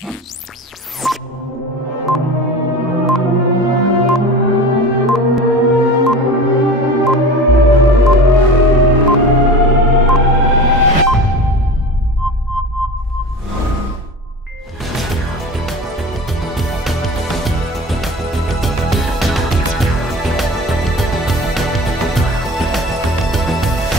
Jeez.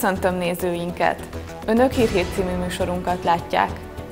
Köszöntöm nézőinket! Önök Hírhét című műsorunkat látják.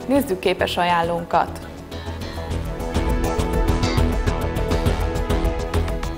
Nézzük képes ajánlónkat!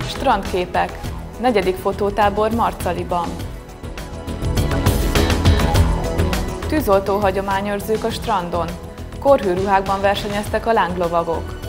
Strandképek. Negyedik fotótábor Marcaliban. Tűzoltó hagyományőrzők a strandon. Korhőruhákban versenyeztek a lánglovagok.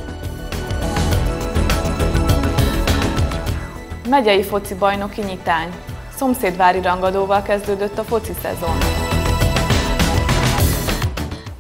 Megyei foci bajnoki nyitány. Szomszédvári rangadóval kezdődött a foci szezon.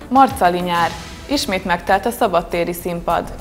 Marcali nyár. Ismét megtelt a szabadtéri színpad.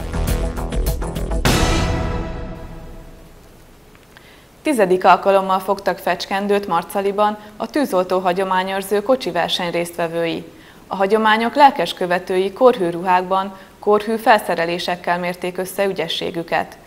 Tizedik alkalommal fogtak fecskendőt Marcaliban a tűzoltó hagyományőrző kocsi verseny résztvevői. A hagyományok lelkes követői korhőruhákban, korhű felszerelésekkel mérték össze ügyességüket.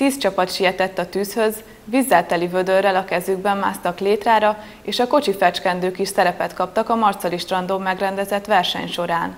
Tíz csapat sietett a tűzhöz, vízzel teli vödörrel a kezükben másztak létrára, és a kocsi fecskendők is szerepet kaptak a Marcali strandon megrendezett verseny során.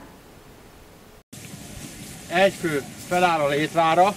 Egy fő feláll a létrára,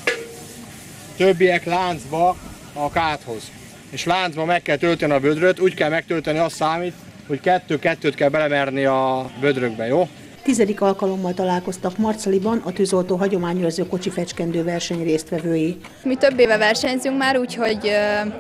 többiek láncba a káthoz. És láncba meg kell tölteni a vödröt, úgy kell megtölteni, az számít, hogy kettő-kettőt kell belemerni a vödrökbe, jó? Tizedik alkalommal találkoztak Marcaliban a tűzoltó hagyományőrző kocsi fecskendő verseny résztvevői. Mi több éve versenyzünk már, úgyhogy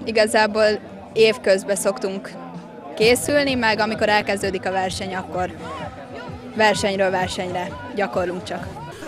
igazából évközben szoktunk készülni, meg amikor elkezdődik a verseny, akkor versenyről versenyre gyakorlunk csak.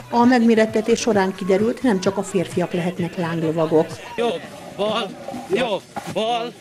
A megmérettetés során kiderült, nem csak a férfiak lehetnek lánglovagok. Jó, bal, jó, bal,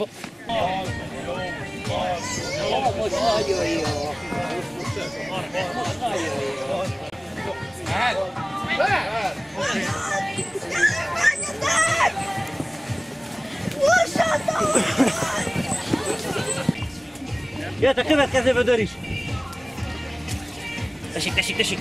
jó, bal. Nagyon jó. Jöhet a következő vödör is. Tessék, tessék, tessék.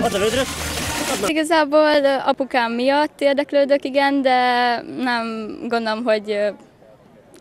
Az a vödröt. Igazából apukám miatt érdeklődök, igen, de nem gondolom, hogy,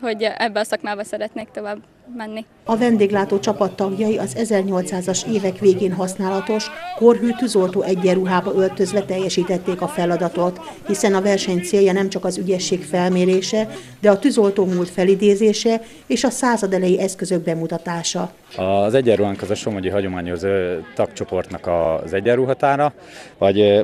hogy ebbe a szakmába szeretnék tovább menni. A vendéglátó csapat tagjai az 1800-as évek végén használatos, korhű tűzoltó egyenruhába öltözve teljesítették a feladatot, hiszen a verseny célja nem csak az ügyesség felmérése, de a tűzoltó múlt felidézése és a századelei eszközök bemutatása. Az egyenruhánk az a Somogyi Hagyományozó tagcsoportnak az egyenruhatára, vagy,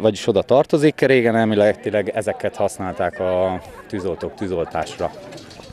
vagyis oda tartozik. Régen elméletileg ezeket használták a tűzoltók tűzoltásra.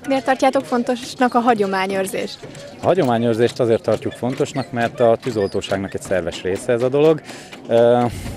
Miért tartjátok fontosnak a hagyományőrzést? A hagyományőrzést azért tartjuk fontosnak, mert a tűzoltóságnak egy szerves része ez a dolog,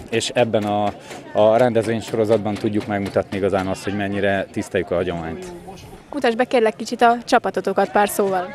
és ebben a, a rendezvénysorozatban tudjuk megmutatni igazán azt, hogy mennyire tiszteljük a hagyományt. Mutasd be kérlek kicsit a csapatotokat pár szóval.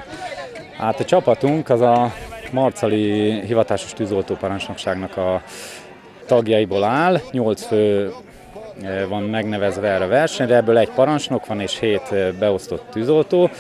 Hát a csapatunk az a Marcali hivatásos tűzoltóparancsnokságnak a tagjaiból áll, nyolc fő van megnevezve erre a versenyre, ebből egy parancsnok van és hét beosztott tűzoltó.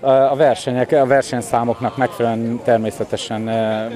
A versenyek, a versenyszámoknak megfelelően természetesen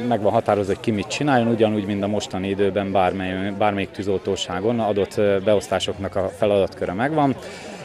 meg van határozva, hogy ki mit csináljon, ugyanúgy, mint a mostani időben bármely, bármelyik tűzoltóságon adott beosztásoknak a feladatköre megvan,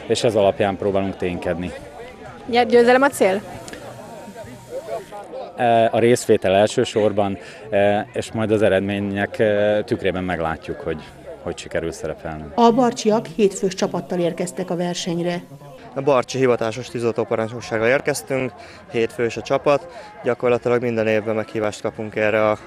és ez alapján próbálunk ténykedni. Győzelem a cél? A részvétel elsősorban, és majd az eredmények tükrében meglátjuk, hogy hogy sikerül szerepelni. A barcsiak hétfős csapattal érkeztek a versenyre. A Barcsi hivatásos tűzoltóparancsnoksággal érkeztünk, hétfős a csapat, gyakorlatilag minden évben meghívást kapunk erre a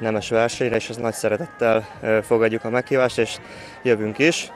nemes versenyre, és ez nagy szeretettel fogadjuk a meghívást, és jövünk is.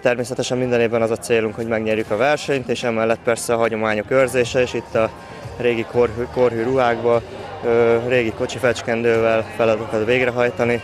Természetesen minden évben az a célunk, hogy megnyerjük a versenyt, és emellett persze a hagyományok őrzése, és itt a régi korhű, korhű ruhákba, régi kocsifecskendővel feladatokat végrehajtani,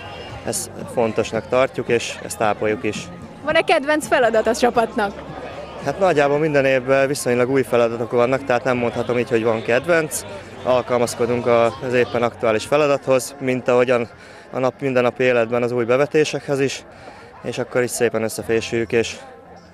ezt fontosnak tartjuk, és ezt tápoljuk is. Van-e kedvenc feladat a csapatnak? Hát nagyjából minden évben viszonylag új feladatok vannak, tehát nem mondhatom így, hogy van kedvenc. Alkalmazkodunk az éppen aktuális feladathoz, mint ahogyan a nap, minden nap életben az új bevetésekhez is, és akkor is szépen összefésüljük, és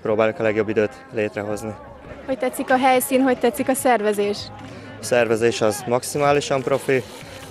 próbáljuk a legjobb időt létrehozni. Hogy tetszik a helyszín, hogy tetszik a szervezés? A szervezés az maximálisan profi,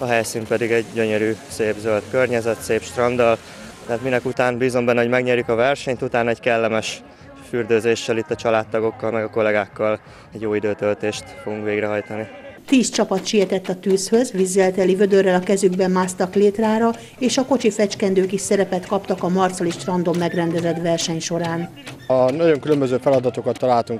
a helyszín pedig egy gyönyörű, szép zöld környezet, szép stranddal, tehát minek után bízom benne, hogy megnyerjük a versenyt, utána egy kellemes fürdőzéssel itt a családtagokkal, meg a kollégákkal egy jó időtöltést fogunk végrehajtani. Tíz csapat sietett a tűzhöz, vízzel teli vödörrel a kezükben másztak létrára, és a kocsi fecskendők is szerepet kaptak a Marcali strandon megrendezett verseny során. A nagyon különböző feladatokat találtunk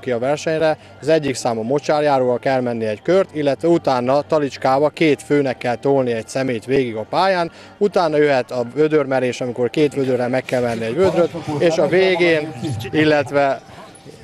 ki a versenyre. Az egyik szám mocsárjáróval kell menni egy kört, illetve utána talicskába két főnek kell tolni egy szemét végig a pályán, utána jöhet a vödörmerés, amikor két vödörrel meg kell menni egy vödröt, és a végén, illetve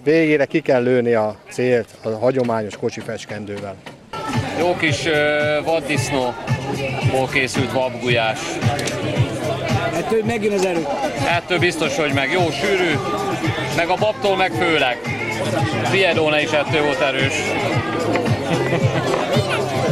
végére ki kell lőni a célt a hagyományos kocsi fecskendővel. Jó kis uh, vaddisznóból készült babgulyás. Ettől megjön az erő. Ettől biztos, hogy meg jó sűrű, meg a babtól meg főleg. Piedone is ettől volt erős.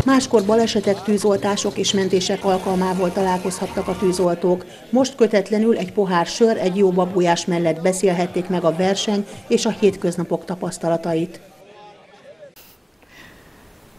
Máskor balesetek, tűzoltások és mentések alkalmával találkozhattak a tűzoltók. Most kötetlenül egy pohár sör, egy jó babujás mellett beszélhették meg a verseny és a hétköznapok tapasztalatait.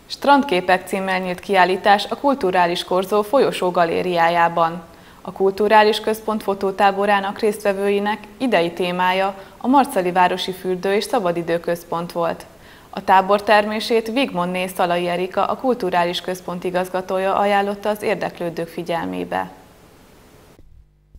Strandképek címmel nyílt kiállítás a Kulturális Korzó folyosó galériájában. A Kulturális Központ fotótáborának résztvevőinek idei témája a Marcali Városi Fürdő és Szabadidőközpont volt. A tábor termését Vigmonné Szalai Erika, a Kulturális Központ igazgatója ajánlotta az érdeklődők figyelmébe.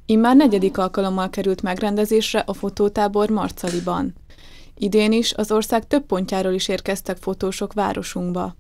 Immár negyedik alkalommal került megrendezésre a fotótábor Marcaliban. Idén is az ország több pontjáról is érkeztek fotósok városunkba.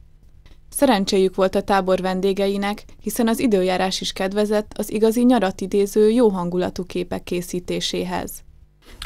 Szerencséjük volt a tábor vendégeinek, hiszen az időjárás is kedvezett az igazi nyarat idéző jó hangulatú képek készítéséhez.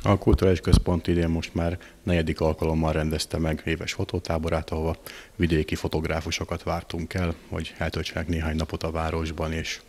A Kulturális Központ idén most már negyedik alkalommal rendezte meg éves fotótáborát, ahova vidéki fotográfusokat vártunk el, hogy eltöltsenek néhány napot a városban, és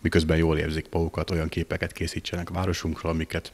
miközben jól érzik magukat, olyan képeket készítsenek városunkról, amiket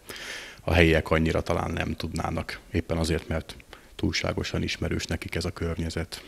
a helyiek annyira talán nem tudnának, éppen azért, mert túlságosan ismerős nekik ez a környezet.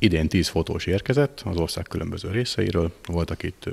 Idén 10 fotós érkezett az ország különböző részeiről. Voltak itt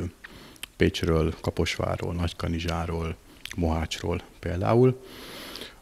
Pécsről, Kaposvárról, Nagykanizsáról, Mohácsról például.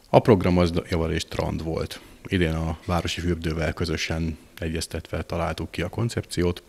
A program az javarés Trand volt. Idén a Városi Fürdővel közösen egyeztetve találtuk ki a koncepciót,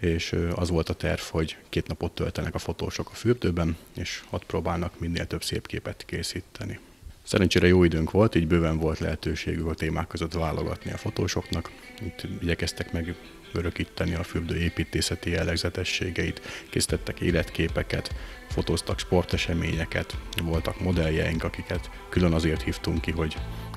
és az volt a terv, hogy két napot töltenek a fotósok a fürdőben, és ott próbálnak minél több szép képet készíteni. Szerencsére jó időnk volt, így bőven volt lehetőségük a témák között válogatni a fotósoknak. Itt igyekeztek meg örökíteni a fürdő építészeti jellegzetességeit, készítettek életképeket, fotóztak sporteseményeket, voltak modelljeink, akiket külön azért hívtunk ki, hogy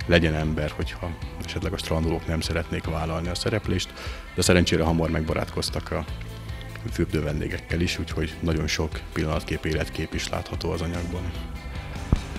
legyen ember, hogyha esetleg a strandolók nem szeretnék vállalni a szereplést, de szerencsére hamar megbarátkoztak a fürdő vendégekkel is, úgyhogy nagyon sok pillanatkép, életkép is látható az anyagban.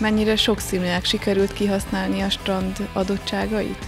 Mennyire sokszínűek sikerült kihasználni a strand adottságait?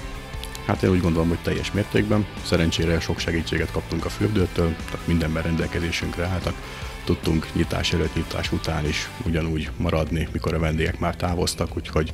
Hát én úgy gondolom, hogy teljes mértékben. Szerencsére sok segítséget kaptunk a fürdőtől, tehát mindenben rendelkezésünkre álltak. Tudtunk nyitás előtt, nyitás után is ugyanúgy maradni, mikor a vendégek már távoztak, úgyhogy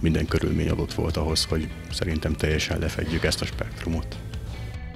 minden körülmény adott volt ahhoz, hogy szerintem teljesen lefedjük ezt a spektrumot.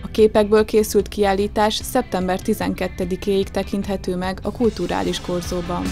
A képekből készült kiállítás szeptember 12-éig tekinthető meg a Kulturális Korzóban.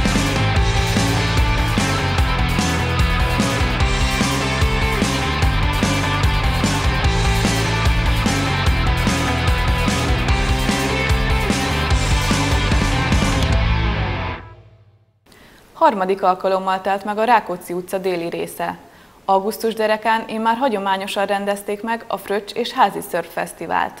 Harmadik alkalommal telt meg a Rákóczi utca déli része. Augusztus derekán én már hagyományosan rendezték meg a Fröccs és Házi Szörf Fesztivált.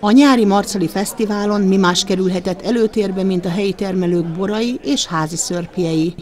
A nyári Marcali Fesztiválon mi más kerülhetett előtérbe, mint a helyi termelők borai és házi szörpjei.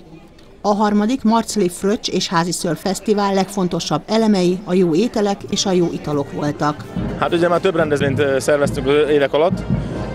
A harmadik Marcali Fröccs és Házi Ször Fesztivál legfontosabb elemei a jó ételek és a jó italok voltak. Hát ugye már több rendezvényt szerveztünk évek alatt.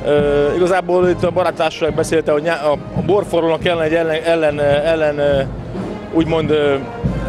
E, igazából itt a baráttársaság beszélte, hogy a borforrónak kellene egy ellen, ellen, ellen úgymond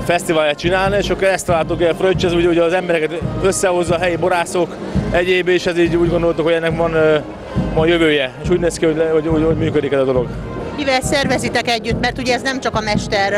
fesztiválját csinálni, és akkor ezt találtuk el Fröccs, ez úgy, hogy az embereket összehozza a helyi borászok, egyéb, és ez így úgy gondoltuk, hogy ennek van, van jövője, és úgy néz ki, hogy, hogy, hogy, hogy működik ez a dolog. Mivel szervezitek együtt, mert ugye ez nem csak a mester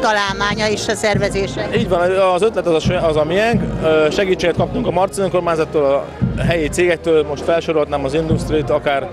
találmánya és a szervezése. Így van, az ötlet az a, az a miénk. Segítséget kaptunk a Marci önkormányzattól, a helyi cégektől, most felsorolhatnám az Industrit, akár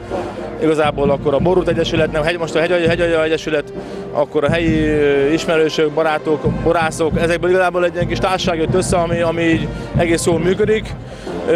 igazából akkor a Borút Egyesület, nem, most a Hegyalja, Hegyalja Egyesület, akkor a helyi ismerősök, barátok, borászok, ezekből igazából egy ilyen kis társaság jött össze, ami, ami így egész jól működik.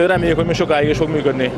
Reméljük, hogy még sokáig is fog működni.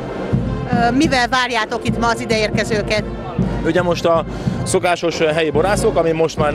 Mivel várjátok itt ma az ideérkezőket? Ugye most a szokásos helyi borászok, ami most már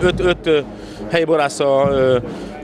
5 helyi borásza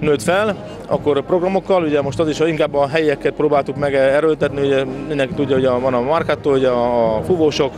nőtt fel, akkor programokkal, ugye most az is inkább a helyeket próbáltuk meg erőltetni, ugye mindenki tudja, hogy van a Markától, ugye a fuvósok,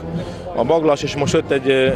a Baglas, és most jött egy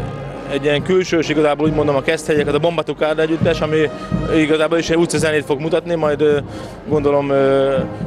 egy ilyen külsős, igazából úgy mondom a keszthelyeket, a Bombatukárd együttes, ami igazából is egy utcazenét fog mutatni, majd gondolom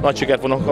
nagy sikert fognak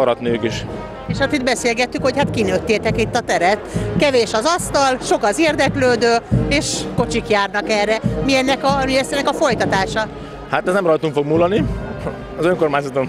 aratni ők is. És hát itt beszélgettük, hogy hát kinőttétek itt a teret. Kevés az asztal, sok az érdeklődő, és kocsik járnak erre. Mi ennek a, mi ennek a folytatása? Hát ez nem rajtunk fog múlani, az önkormányzaton.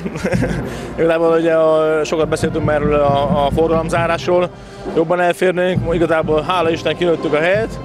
Igazából ugye a, sokat beszéltünk már erről a, a forgalomzárásról, jobban elférnénk, igazából hála Isten kinőttük a helyet,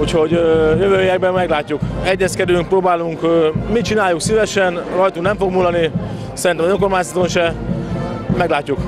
úgyhogy jövő években meglátjuk. Egyezkedünk, próbálunk, mit csináljuk szívesen, rajtunk nem fog múlani, szerintem az önkormányzaton se, meglátjuk.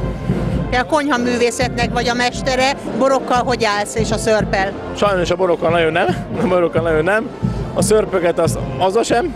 Te a konyha művészetnek vagy a mestere, borokkal hogy állsz és a szörpel? Sajnos a borokkal nagyon nem, a borokkal nagyon nem. A szörpöket az, az a sem,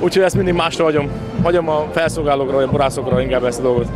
úgyhogy ezt mindig másra hagyom. Hagyom a felszolgálókra vagy a borászokra inkább ezt a dolgot.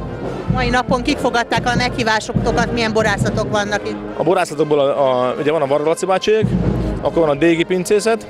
Mai napon kik fogadták a meghívásokat, milyen borászatok vannak itt? A borászatokból a, a, ugye van a Varalaci bácsiék, akkor van a Dégi pincészet,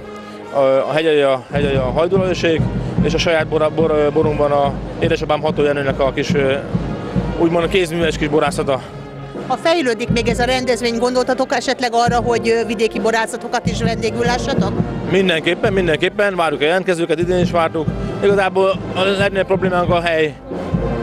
a, a hegyei a, hegyei a hajdulajoség, és a saját bor, bor, borunkban a édesapám Ható Jenőnek a kis úgymond a kézműves kis borászata. Ha fejlődik még ez a rendezvény, gondoltatok esetleg arra, hogy vidéki borászatokat is vendégül lássatok? Mindenképpen, mindenképpen, várjuk a jelentkezőket, idén is vártuk. Igazából a legnagyobb problémánk a hely.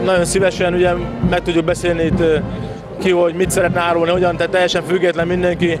Nagyon szívesen ugye meg tudjuk beszélni itt ki, hogy mit szeretne árulni, hogyan, tehát teljesen független mindenki.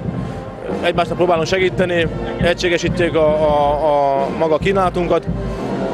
Egymásnak próbálunk segíteni, egységesítjük a, a, a maga kínálatunkat.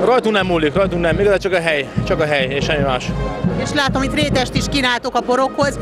Rajtunk nem múlik, rajtunk nem, igazán csak a hely, csak a hely, és semmi más. És látom, itt rétest is kínáltok a borokhoz.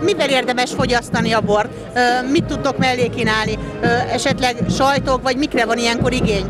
Mivel érdemes fogyasztani a bort? Mit tudtok mellé kínálni? Esetleg sajtok, vagy mikre van ilyenkor igény?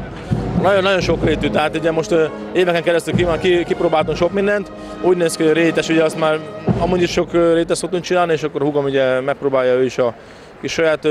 Nagyon-nagyon sok rétű, tehát ugye most éveken keresztül kipróbáltunk sok mindent, úgy néz ki, hogy rétes, ugye azt már amúgy is sok rétes szoktunk csinálni, és akkor húgom ugye megpróbálja ő is a kis saját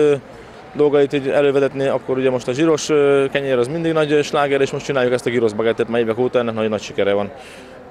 dolgait így elővedetni, akkor ugye most a zsíros kenyér az mindig nagy sláger, és most csináljuk ezt a gyros bagettet már évek óta, ennek nagyon nagy sikere van.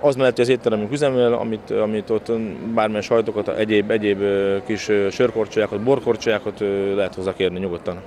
Az mellett, az étteremünk üzemel, amit, amit ott bármilyen sajtokat, egyéb, egyéb kis sörkorcsolyákat, borkorcsolyákat lehet hozzá kérni nyugodtan.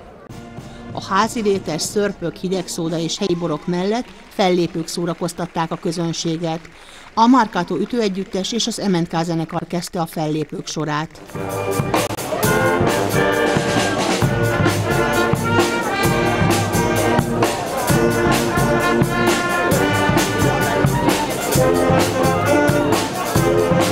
A házi rétes, szörpök, hideg szóda és helyi borok mellett fellépők szórakoztatták a közönséget. A Markátó ütőegyüttes és az MNK zenekar kezdte a fellépők sorát.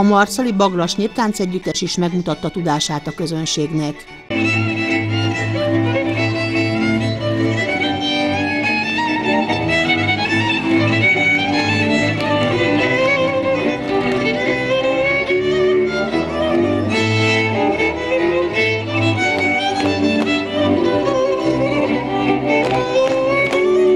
A Marszali Baglas Néptánc Együttes is megmutatta tudását a közönségnek.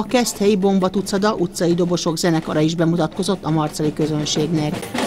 A Keszthelyi Bomba Tucada utcai dobosok zenekara is bemutatkozott a marcali közönségnek.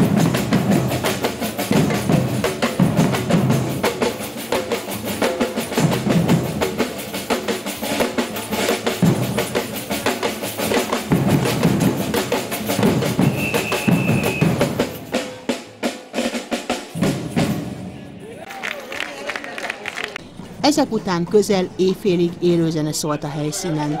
Ezek után közel éjfélig élőzene szólt a helyszínen.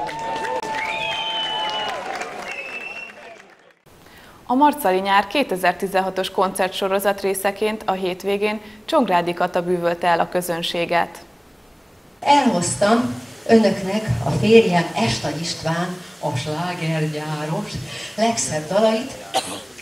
A Marcali nyár 2016-os koncertsorozat részeként a hétvégén Csongrádi Kata bűvölte el a közönséget. Elhoztam önöknek a férjem Estany István, a slágergyáros legszebb dalait,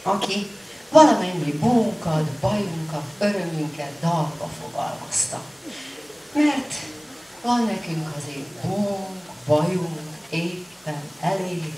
aki valamennyi bónkat, bajunkat, örömünket dalba fogalmazta. Mert van nekünk azért bónk, bajunk, éppen elég,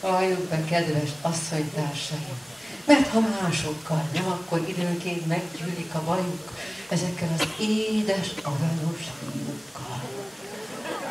halljuk be, kedves asszonytársaim, mert ha másokkal nem, akkor időnként meggyűlik a bajuk ezekkel az édes, aranyos fiúkkal,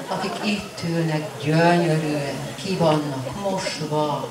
akik itt ülnek gyönyörűen, ki vannak mosva,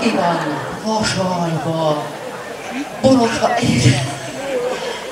ki vannak vasalva, borotva.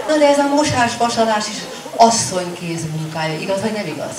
Na de ez a mosás, vasalás is asszony kézmunkája, igaz vagy nem igaz?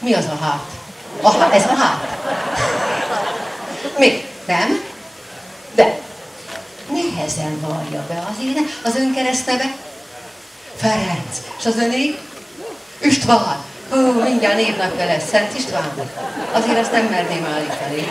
Mi az a hát? A, ez a hát? Mi? Nem? De nehezen vallja be az éne, az ön keresztneve? Ferenc. És az öné? István. Hú, mindjárt névnapja lesz, Szent István. Azért azt nem merném állítani.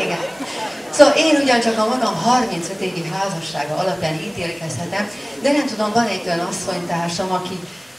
Igen. Szóval én ugyancsak a magam 35 évi házassága alapján ítélkezhetem, de nem tudom, van egy olyan asszonytársam, aki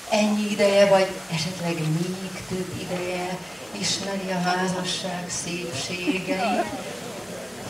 ennyi ideje, vagy esetleg még több ideje ismeri a házasság szépségeit.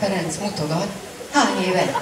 Ferenc mutogat. Hány éve?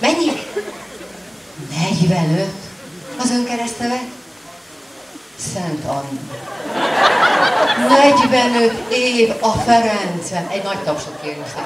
Mennyi? 45. Az ön keresztneve? Szent Anna. 45 év a Ferencen. Egy nagy tapsot kérünk szépen.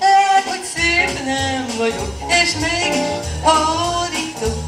Lehet, hogy szép nem vagyok, és mégis hódítok,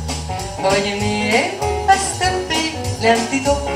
hogy miért ezt többé nem titok.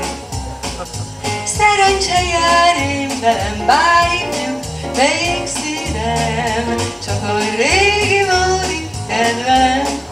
Szerencse jár én velem, bár ifjú, melyik szívem, csak a régi módi kedvelem.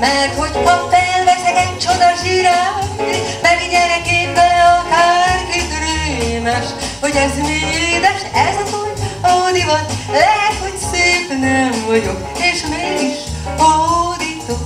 Mert hogyha felveszek egy csoda zsirályt, megnyerek én vele akárkit rémes, hogy ez mi édes, ez a túl, ó divat, lehet, hogy szép nem vagyok, és mégis hódítok,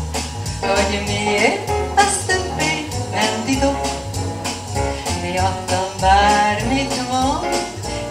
hogy miért, azt többé nem titok. Miattam bármit mond,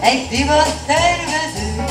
egy divat tervező,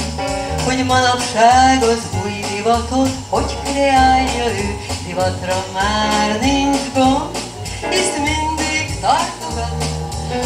hogy manapság az új divatot, hogy kreálja ő, divatra már nincs gond, hisz mindig tartogat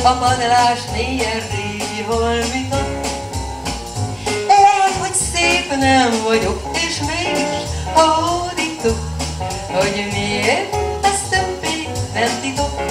a padlás mélyen régi holmitot. Lehet, hogy szép nem vagyok, és mégis hódítok, hogy miért, ez többé nem titok.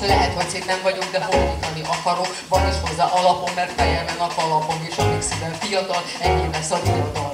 Lehet, hogy szép nem vagyok, de hódítani akarok. Van is hozzá alapom, mert fejemen a kalapom, és amíg szívem fiatal, ennyi lesz a diatal.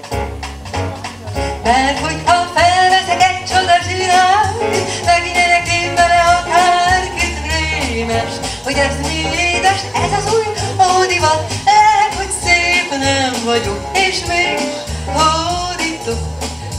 Mert hogyha felveszek egy csoda zsirályt, megnyerek én vele akárkit rémes, hogy ez mi édes, ez az új hódivat, lehet, hogy szép nem vagyok, és mégis hódítok,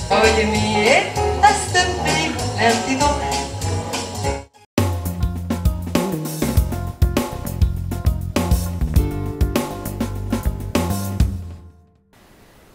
hogy miért, ezt többé nem titok.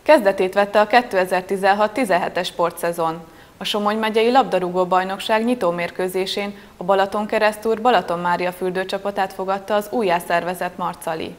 Kezdetét vette a 2016-17-es sportszezon. A Somogy megyei labdarúgó bajnokság nyitó mérkőzésén a Balaton keresztúr Balaton Mária fürdőcsapatát fogadta az újjászervezett Marcali.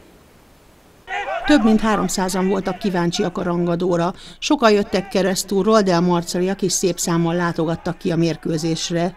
Több mint 300-an voltak kíváncsiak a rangadóra. Sokan jöttek keresztúrról, de a marcaliak is szép számmal látogattak ki a mérkőzésre.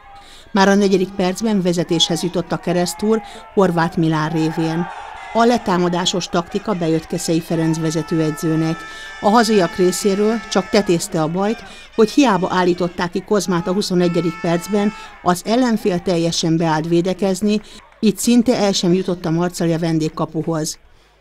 Már a negyedik percben vezetéshez jutott a keresztúr Horváth Milán révén. A letámadásos taktika bejött Keszei Ferenc vezetőedzőnek. A hazaiak részéről csak tetézte a bajt, hogy hiába állították ki Kozmát a 21. percben, az ellenfél teljesen beállt védekezni, így szinte el sem jutott a Marcalia vendégkapuhoz.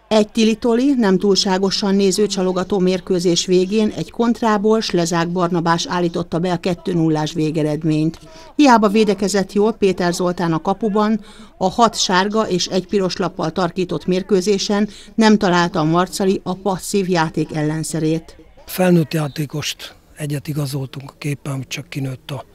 Egy tilitoli, nem túlságosan néző csalogató mérkőzés végén egy kontrából Slezák Barnabás állította be a 2 0 végeredményt. Hiába védekezett jól Péter Zoltán a kapuban, a hat sárga és egy piros lappal tarkított mérkőzésen nem találta a Marcali a passzív játék ellenszerét. Felnőtt játékost egyet igazoltunk a képen, csak kinőtt a,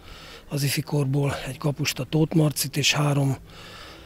az ifikorból egy kapusta Tóth Marcit és három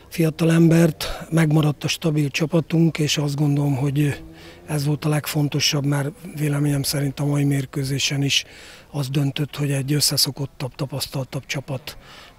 fiatalembert, megmaradt a stabil csapatunk, és azt gondolom, hogy ez volt a legfontosabb, mert véleményem szerint a mai mérkőzésen is az döntött, hogy egy összeszokottabb, tapasztaltabb csapat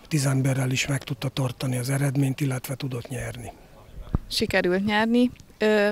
tíz emberrel is meg tudta tartani az eredményt, illetve tudott nyerni. Sikerült nyerni.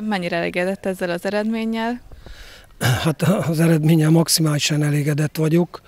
Mennyire elégedett ezzel az eredménnyel? Hát az eredménnyel maximálisan elégedett vagyok.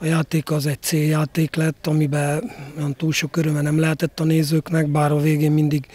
A játék az egy céljáték lett, amiben olyan túl sok öröme nem lehetett a nézőknek, bár a végén mindig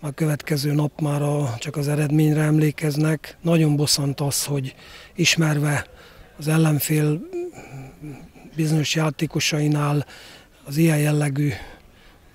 a következő nap már a, csak az eredményre emlékeznek. Nagyon bosszant az, hogy ismerve az ellenfél bizonyos játékosainál az ilyen jellegű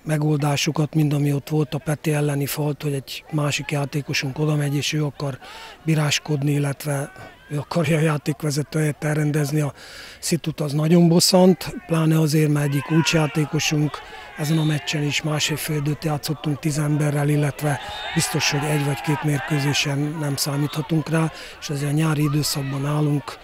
megoldásukat, mind ami ott volt a Peti elleni falt, hogy egy másik játékosunk oda megy, és ő akar biráskodni, illetve ő akarja a játékvezető helyett elrendezni. A szitut, az nagyon bosszant, pláne azért, mert egyik játékosunk ezen a meccsen is másfél fél időt játszottunk tíz emberrel, illetve biztos, hogy egy vagy két mérkőzésen nem számíthatunk rá, és ezért a nyári időszakban állunk,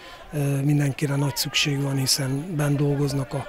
mindenkire nagy szükség van, hiszen ben dolgoznak a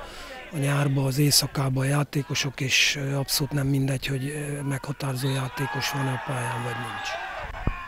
a nyárba, az éjszakába a játékosok, és abszolút nem mindegy, hogy meghatározó játékos van a pályán, vagy nincs.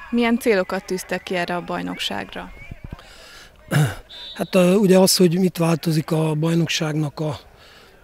Milyen célokat tűztek ki erre a bajnokságra? Hát ugye az, hogy mit változik a bajnokságnak a,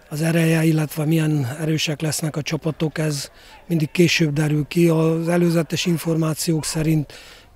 az ereje, illetve milyen erősek lesznek a csapatok, ez mindig később derül ki. Az előzetes információk szerint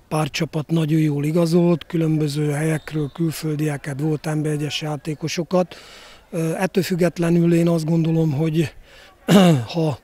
pár csapat nagyon jól igazolt, különböző helyekről külföldieket, volt emberegyes játékosokat, Ettől függetlenül én azt gondolom, hogy ha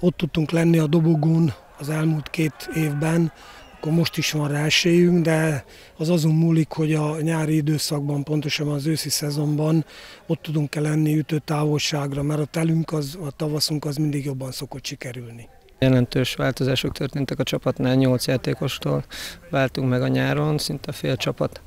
ott tudtunk lenni a dobogón az elmúlt két évben, akkor most is van rá esélyünk, de az azon múlik, hogy a nyári időszakban, pontosabban az őszi szezonban ott tudunk-e lenni ütőtávolságra, mert a telünk, az, a tavaszunk az mindig jobban szokott sikerülni. Jelentős változások történtek a csapatnál, 8 játékostól váltunk meg a nyáron, szinte fél csapat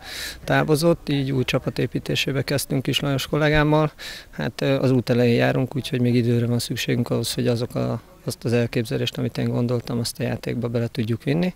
távozott, így új csapatépítésébe kezdtünk is Lajos kollégámmal. Hát az út elején járunk, úgyhogy még időre van szükségünk ahhoz, hogy azok a, azt az elképzelést, amit én gondoltam, azt a játékba bele tudjuk vinni.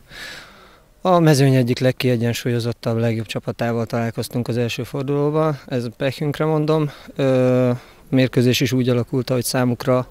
A mezőny egyik legkiegyensúlyozottabb, legjobb csapatával találkoztunk az első fordulóban, ez pekünkre mondom. Ö, mérkőzés is úgy alakult, hogy számukra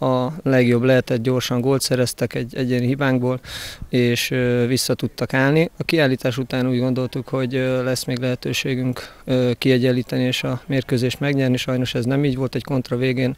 a legjobb lehetett, gyorsan gólt szereztek egy egyéni hibánkból, és vissza tudtak állni. A kiállítás után úgy gondoltuk, hogy lesz még lehetőségünk kiegyenlíteni és a mérkőzést megnyerni, sajnos ez nem így volt egy kontra végén.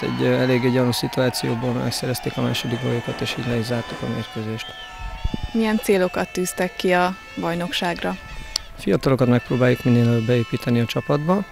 Egy elég egy gyanús szituációból megszerezték a második gólokat, és így le is zártuk a mérkőzést. Milyen célokat tűztek ki a bajnokságra? Fiatalokat megpróbáljuk minél beépíteni a csapatba.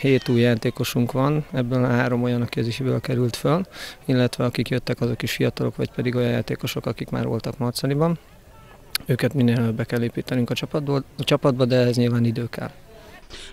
Hét új játékosunk van, ebből a három olyan, aki az isiből került föl, illetve akik jöttek, azok is fiatalok, vagy pedig olyan játékosok, akik már voltak Marcaliban. Őket minél előbb be kell építenünk a csapatba, a csapatba, de ez nyilván idő kell.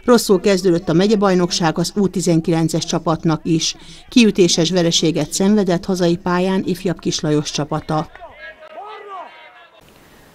Rosszul kezdődött a megyebajnokság az U19-es csapatnak is. Kiütéses vereséget szenvedett hazai pályán ifjabb Kislajos csapata.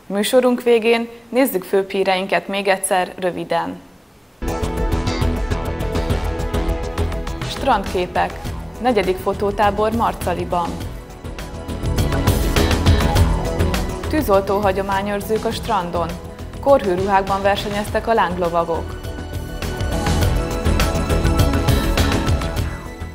Műsorunk végén nézzük főpíreinket még egyszer röviden. Strandképek. Negyedik fotótábor Marcaliban. Tűzoltó hagyományőrzők a strandon. Korhőruhákban versenyeztek a lánglovagok.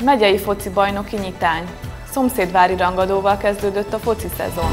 Megyei foci bajnoki nyitány. Szomszédvári rangadóval kezdődött a foci szezon.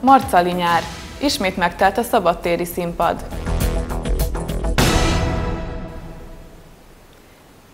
Marcali nyár. Ismét megtelt a szabadtéri színpad.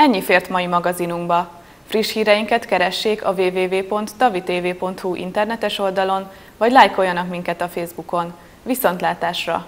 Ennyi fért mai magazinunkba. Friss híreinket keressék a www.tavitv.hu internetes oldalon, vagy lájkoljanak minket a Facebookon. Viszontlátásra!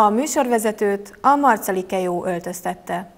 A műsorvezetőt a Marcali Kejó öltöztette.